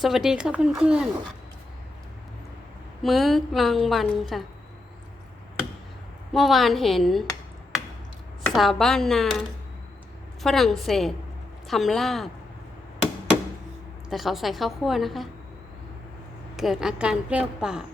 สวัสดีค่ะเพื่อนๆ มื้อกลางวันค่ะ เมื่อวานเห็น สาวบ้านนา ฝรั่งเศสทำลาบ แต่เขาใส่ข้าวคั่วนะคะ เกิดอาการเปรี้ยวปาก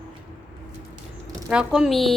เราก็มี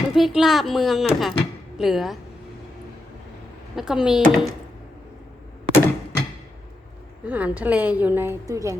น้ำพริกลาบเมืองอะค่ะ เหลือ แล้วก็มี อาหารทะเลอยู่ในตู้เย็น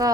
ก็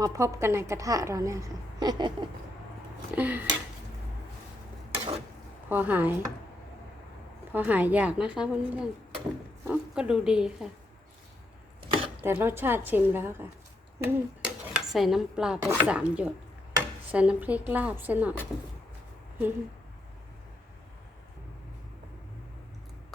มาพบกันในกระทะเราเนี่ยค่ะ พอหาย พอหายอยากนะคะเพื่อนๆเอ้าก็ดูดีค่ะ แต่รสชาติชิมแล้วค่ะ ใส่น้ำปลาไปสามหยด ใส่น้ำพริกลาบเส้นหน่อย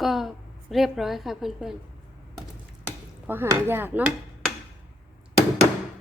ก็ เรียบร้อยค่ะเพื่อนๆ พอหายากเนาะ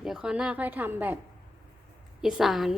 เดี๋ยวข้อหน้าค่อยทำแบบอีสาน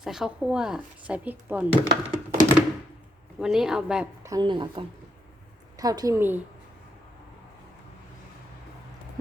ใส่ข้าวคั่ว ใส่พริกป่น วันนี้เอาแบบทางเหนือก่อน เท่าที่มี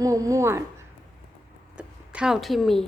มั่วมั่วๆเท่าที่มี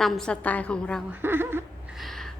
ตามสไตล์ของเรา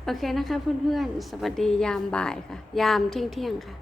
โอเคนะคะเพื่อนๆ สวัสดียามบ่ายค่ะ ยามเที่ยงๆค่ะ